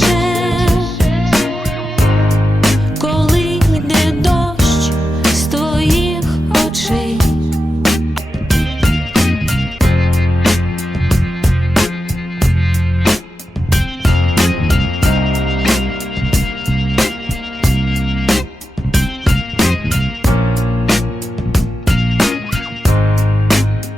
change.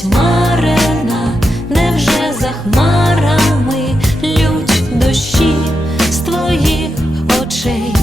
Чому затьмарена? Невже за хмарами лють дощі з твоїх очей?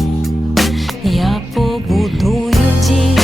Я побудую дім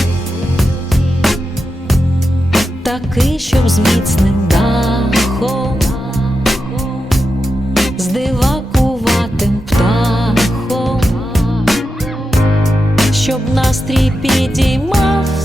такий, щоб з міцним дахом, з дивакуватим птахом, щоб настрій підіймав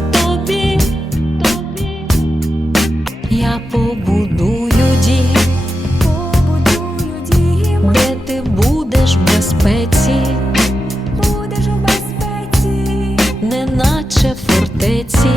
серці,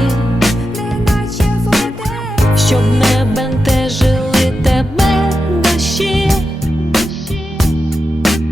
неначе воде, щоб не бентежили тебе дощі,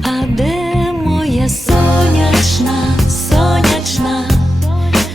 а де моя сонячна, сонячна,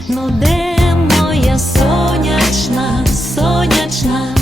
ну де моя сонячна, сонячна,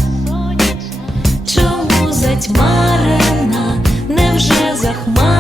чому затьмарена, невже захмарена?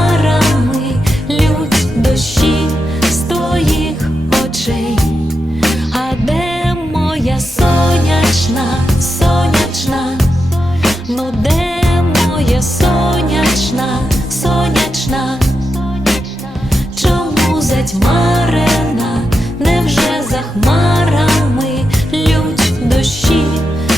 є сонячна, сонячна, сонячна, чому затьмарена?